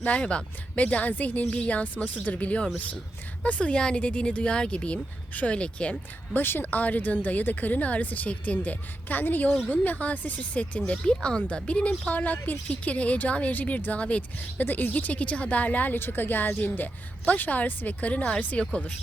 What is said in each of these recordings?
Merhaba, beden zihnin bir yansımasıdır biliyor musun? Nasıl yani dediğini duyar gibiyim. Şöyle ki, başın ağrıdığında ya da karın ağrısı çektiğinde, kendini yorgun ve halsiz hissettiğinde bir anda birinin parlak bir fikir, heyecan verici bir davet ya da ilgi çekici haberlerle çıka geldiğinde baş ağrısı ve karın ağrısı yok olur.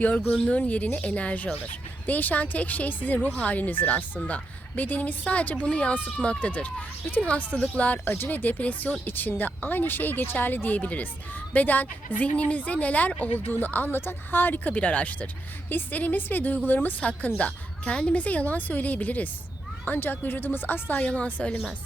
Yorgunluğun yerine enerji alır. Değişen tek şey sizin ruh halinizdir aslında. Bedenimiz sadece bunu yansıtmaktadır. Bütün hastalıklar, acı ve depresyon içinde aynı şey geçerli diyebiliriz. Beden zihnimizde neler olduğunu anlatan harika bir araçtır. Hislerimiz ve duygularımız hakkında kendimize yalan söyleyebiliriz. Ancak vücudumuz asla yalan söylemez.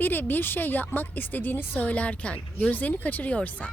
Biri bir şey yapmak istediğini söylerken gözlerini kaçırıyorsa,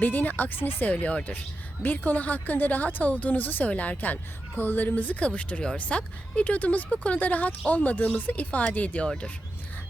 bedeni aksini söylüyordur. Bir konu hakkında rahat olduğunuzu söylerken kollarımızı kavuşturuyorsak, vücudumuz bu konuda rahat olmadığımızı ifade ediyordur.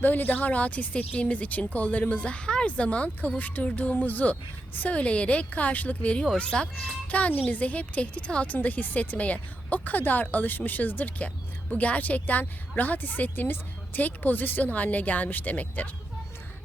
Böyle daha rahat hissettiğimiz için kollarımızı her zaman kavuşturduğumuzu söyleyerek karşılık veriyorsak, kendimizi hep tehdit altında hissetmeye o kadar alışmışızdır ki bu gerçekten rahat hissettiğimiz tek pozisyon haline gelmiş demektir.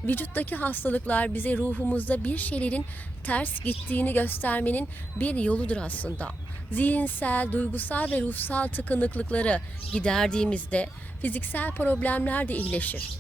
Vücuttaki hastalıklar bize ruhumuzda bir şeylerin ters gittiğini göstermenin bir yoludur aslında. Zihinsel, duygusal ve ruhsal tıkanıklıkları giderdiğimizde fiziksel problemler de iyileşir.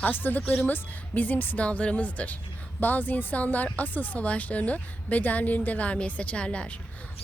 Hastalıklarımız bizim sınavlarımızdır. Bazı insanlar asıl savaşlarını bedenlerinde vermeyi seçerler.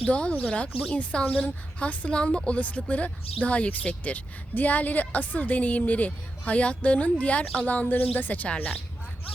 Doğal olarak bu insanların hastalanma olasılıkları daha yüksektir. Diğerleri asıl deneyimleri hayatlarının diğer alanlarında seçerler.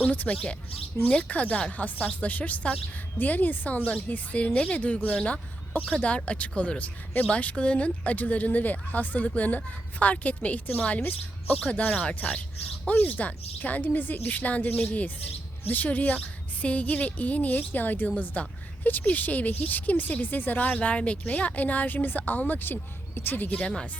Unutma ki ne kadar hassaslaşırsak diğer insanların hislerine ve duygularına o kadar açık oluruz ve başkalarının acılarını ve hastalıklarını fark etme ihtimalimiz o kadar artar. O yüzden kendimizi güçlendirmeliyiz. Dışarıya sevgi ve iyi niyet yaydığımızda hiçbir şey ve hiç kimse bize zarar vermek veya enerjimizi almak için içeri giremez.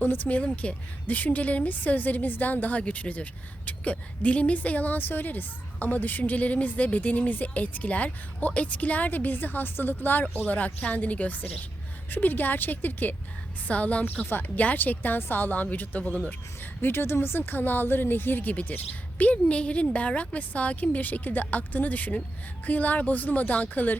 Unutmayalım ki düşüncelerimiz sözlerimizden daha güçlüdür. Çünkü dilimizle yalan söyleriz ama düşüncelerimiz de bedenimizi etkiler. O etkiler de bizde hastalıklar olarak kendini gösterir. Şu bir gerçektir ki sağlam kafa gerçekten sağlam vücutta bulunur. Vücudumuzun kanalları nehir gibidir. Bir nehrin berrak ve sakin bir şekilde aktığını düşünün. Kıyılar bozulmadan kalır,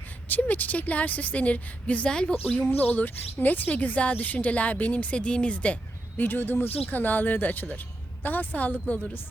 çim ve çiçekler süslenir, güzel ve uyumlu olur. Net ve güzel düşünceler benimsediğimizde vücudumuzun kanalları da açılır. Daha sağlıklı oluruz.